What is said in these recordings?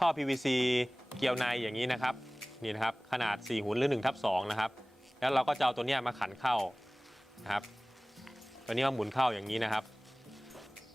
ท่อ PVC เกลียวในอย่างนี้นะครับนี่นะครับขนาด 4 หุ่นหรือ1ทับ2นะครับ แล้วเราก็จะเอาตัวเนี้ยมาขันเข้านะครับ ตัวนี้มาหมุนเข้าอย่างนี้นะครับ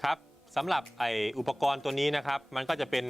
ครับสำหรับไออุปกรณ์ตัวนี้นะครับ มันก็จะเป็น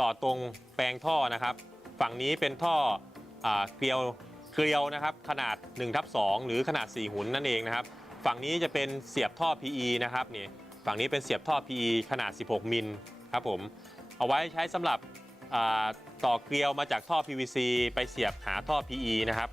ต่อตรงแปลงท่อนะครับ ฝั่งนี้เป็นท่ออเกลียวเกลียวนะครับ ขนาด1ทับ2หรือขนาด 4 หุ่นนั่นเองนะครับ ฝั่งนี้จะเป็นเสียบท่อ PE นะครับนี่ฝั่งนี้เป็นเสียบท่อ PE ขนาด 16 มิลครับผม เอาไว้ใช้สำหรับต่อเกลียวมาจากท่อ PVC ไปเสียบหาท่อ PE นะครับ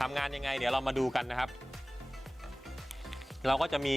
ทำงานยังไงเดี๋ยวเรามาดูกันนะครับ เราก็จะมี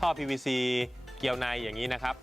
ท่อ PVC เกลียวในอย่างนี้นะครับ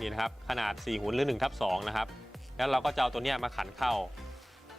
นี่นะครับขนาด 4 หุ่นหรือ1ทับ2นะครับ แล้วเราก็จะเอาตัวนี้มาขันเข้า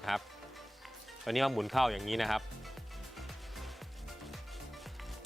นะครับตัวนี้มาหมุนเข้าอย่างนี้นะครับ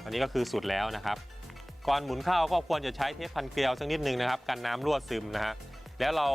อันนี้ก็คือสุดแล้วนะครับ ก่อนหมุนเข้าก็ควรจะใช้เทปพันเกลียวสักนิดนึงนะครับกันน้ำรั่วซึมนะฮะ แล้วเรา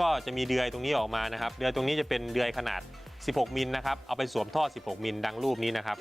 ก็จะมีเดือยตรงนี้ออกมานะครับ เดือยตรงนี้จะเป็นเดือยขนาด 16 มิลนะครับ เอาไปสวมท่อ 16 มิลดังรูปนี้นะครับ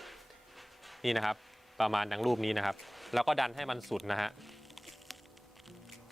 นี่นะครับ ประมาณดังรูปนี้นะครับ แล้วก็ดันให้มันสุดนะฮะ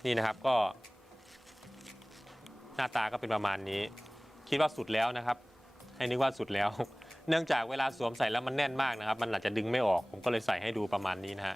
นี่นะครับก็ หน้าตาก็เป็นประมาณนี้ คิดว่าสุดแล้วนะครับ ให้นึกว่าสุดแล้ว เนื่องจากเวลาสวมใส่แล้วมันแน่นมากนะครับ มันอาจจะดึงไม่ออก ผมก็เลยใส่ให้ดูประมาณนี้นะฮะ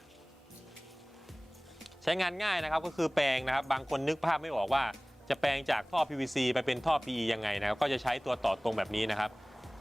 ใช้งานง่ายนะครับ ก็คือแปลงนะครับ บางคนนึกภาพไม่ออกว่า จะแปลงจากท่อ PVC ไปเป็นท่อ PE ยังไงนะครับก็จะใช้ตัวต่อตรงแบบนี้นะครับ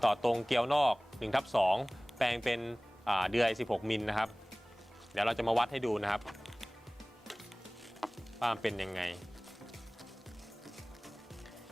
ต่อตรงเกลียวนอก1ทับ2แปลงเป็นเดือย 16 มิลนะครับ เดี๋ยวเราจะมาวัดให้ดูนะครับว่ามันเป็นยังไง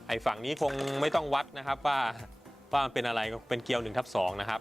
ไอ้ฝั่งนี้คงไม่ต้องวัดนะครับว่าว่ามันเป็นอะไรก็เป็นเกลียว1ทับ2นะครับ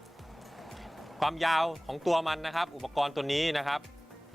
ความยาวของตัวมันนะครับ อุปกรณ์ตัวนี้นะครับ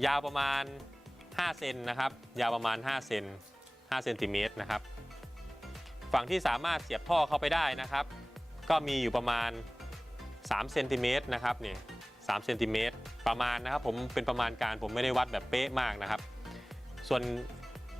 ยาวประมาณ5เซนนะครับ ยาวประมาณ5เซน 5เซนติเมตรนะครับ ฝั่งที่สามารถเสียบท่อเข้าไปได้นะครับ ก็มีอยู่ประมาณ3เซนติเมตรนะครับเนี่ย3เซนติเมตรประมาณนะครับ ผมเป็นประมาณการผมไม่ได้วัดแบบเป๊ะมากนะครับ ส่วน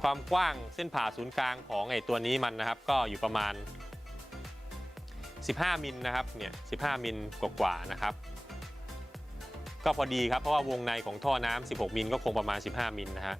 ความกว้างเส้นผ่าศูนย์กลางของไอ้ตัวนี้มันนะครับ ก็อยู่ประมาณ 15มิลนะครับเนี่ย15มิลกว่าๆนะครับ ก็พอดีครับเพราะว่าวงในของท่อน้ำ16มิลก็คงประมาณ 15มิลนะฮะ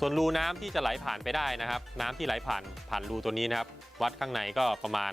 ส่วนรูน้ำที่จะไหลผ่านไปได้นะครับ น้ำที่ไหลผ่านผ่านรูตัวนี้นะครับ วัดข้างในก็ประมาณ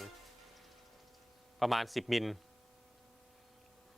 ประมาณ 10 มิล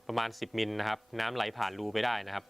ประมาณ 10 มิลนะครับ น้ำไหลผ่านรูไปได้นะครับ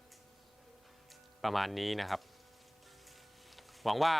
ประมาณนี้นะครับ หวังว่า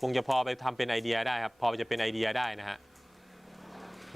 คงจะพอไปทำเป็นไอเดียได้ครับ พอจะเป็นไอเดียได้นะฮะ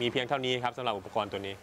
มีเพียงเท่านี้ครับสำหรับอุปกรณ์ตัวนี้